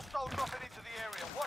Hostiles dropping into the area.